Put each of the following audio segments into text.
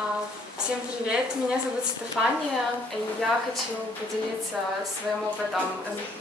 А, Всем привет, меня зовут Стефания, и я хочу поделиться своим опытом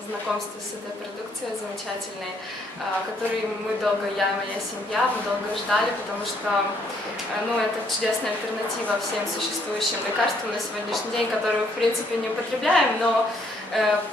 знакомства с этой продукцией замечательной, а, которую мы долго, я и моя семья, мы долго ждали, потому что а, ну, это чудесная альтернатива всем существующим лекарствам на сегодняшний день, которые в принципе не употребляем, но э,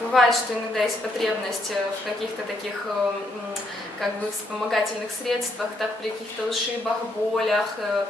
бывает, что иногда есть потребность э, в каких-то таких э, как бы вспомогательных средствах, так при каких-то ушибах, болях, э,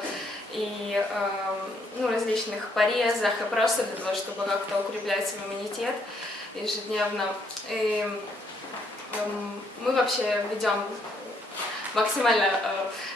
и э, ну, различных порезах, и просто для того, чтобы как-то укреплять свой иммунитет ежедневно. И эм, мы вообще ведем максимально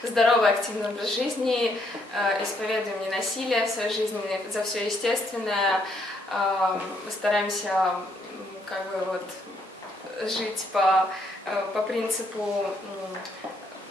э, здоровый, активный образ жизни, э, исповедуем ненасилие в своей жизни, за все естественное, э, стараемся как бы вот жить по, э, по принципу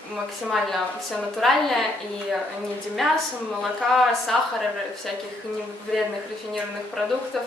максимально все натуральное и не едим мясо, молока, сахара, всяких вредных рафинированных продуктов.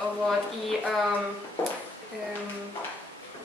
Вот. И эм, эм,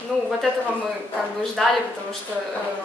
ну, вот этого мы как бы ждали, потому что э,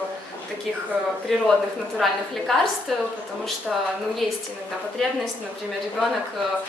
таких э, природных, натуральных лекарств, потому что, ну, есть иногда потребность, например, ребенок э,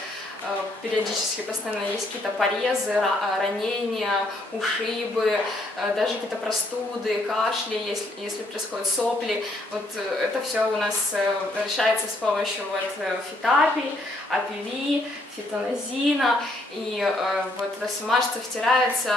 периодически постоянно есть какие-то порезы, а, ранения, ушибы, э, даже какие-то простуды, кашли, если, если происходят сопли. Вот э, это все у нас э, решается с помощью вот э, фитапий, апиви, фитоназина. И э, вот это все мажется, втирается,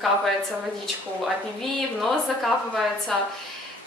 капается водичку апиви, в нос закапывается.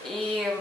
И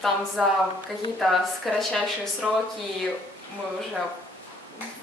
там за какие-то скорочайшие сроки мы уже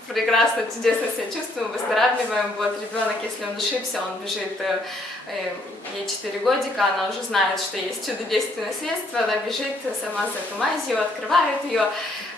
прекрасно, чудесно себя чувствуем, выздоравливаем. Вот ребенок, если он ошибся, он бежит, э, э, ей 4 годика, она уже знает, что есть чудодейственное средство, она бежит сама за эту мазью, открывает ее,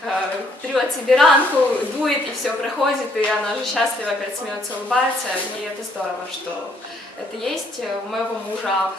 э, трет себе ранку, дует, и все проходит, и она уже счастлива, опять смеется, улыбается, и это здорово, что это есть. У моего мужа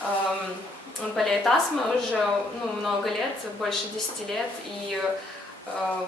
эм, он болеет астмой уже ну, много лет, больше 10 лет, и э,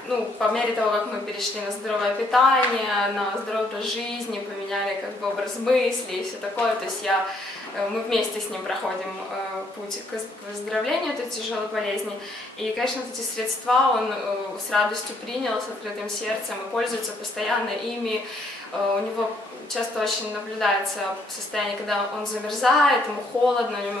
ну, по мере того, как мы перешли на здоровое питание, на здоровый образ жизни, поменяли как бы образ мысли и все такое, то есть я, э, мы вместе с ним проходим э, путь к выздоровлению этой тяжелой болезни. И, конечно, эти средства он э, с радостью принял, с открытым сердцем и пользуется постоянно ими. Э, У него часто очень наблюдается состояние, когда он замерзает, ему холодно, у него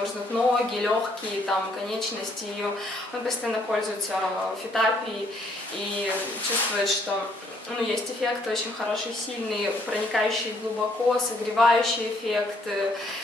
мерзнут ноги, легкие, там, конечности, и он постоянно пользуется э, фитапией и чувствует, что ну, есть эффект очень хороший, сильный, проникающий глубоко, согревающий эффект,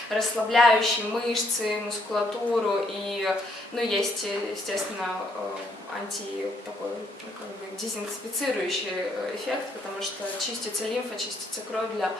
расслабляющий мышцы, мускулатуру, и ну, есть, естественно, э, анти такой как бы дезинфицирующий э, эффект, потому что чистится лимфа, чистится кровь для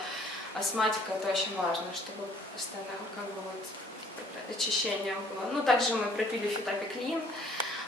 астматика, это очень важно, чтобы постоянно как бы вот очищение было. Ну, также мы пропили фитопиклин,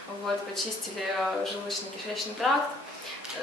вот, почистили э, желудочно-кишечный тракт.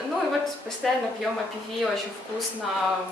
Ну и вот постоянно пьем APV, очень вкусно,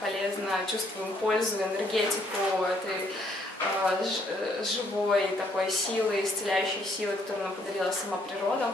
полезно, чувствуем пользу, энергетику этой э, э, живой такой силы, исцеляющей силы, которую нам подарила сама природа.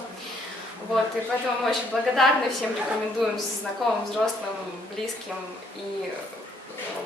Вот, и поэтому мы очень благодарны, всем рекомендуем знакомым, взрослым, близким. И э,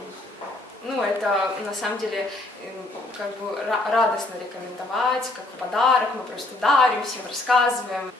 ну, это на самом деле э, как бы ра- радостно рекомендовать, как подарок, мы просто дарим, всем рассказываем.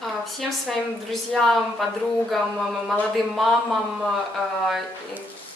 А, Всем своим друзьям, подругам, молодым мамам э,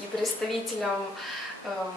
и- представителям эм,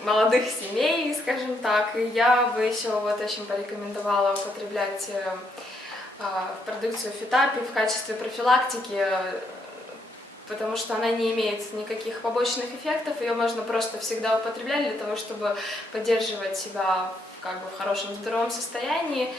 молодых семей, скажем так, и я бы еще вот очень порекомендовала употреблять э, а, продукцию фитапи в качестве профилактики, э, потому что она не имеет никаких побочных эффектов, ее можно просто всегда употреблять для того, чтобы поддерживать себя как бы в хорошем здоровом состоянии.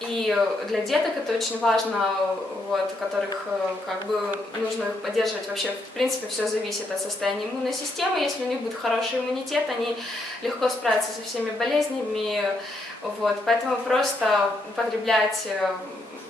И для деток это очень важно, вот, которых э, как бы нужно их поддерживать вообще. В принципе, все зависит от состояния иммунной системы. Если у них будет хороший иммунитет, они легко справятся со всеми болезнями. Вот, поэтому просто употреблять э,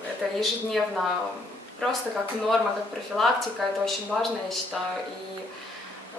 это ежедневно, просто как норма, как профилактика, это очень важно, я считаю, и э,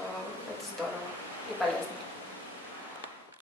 это здорово и полезно.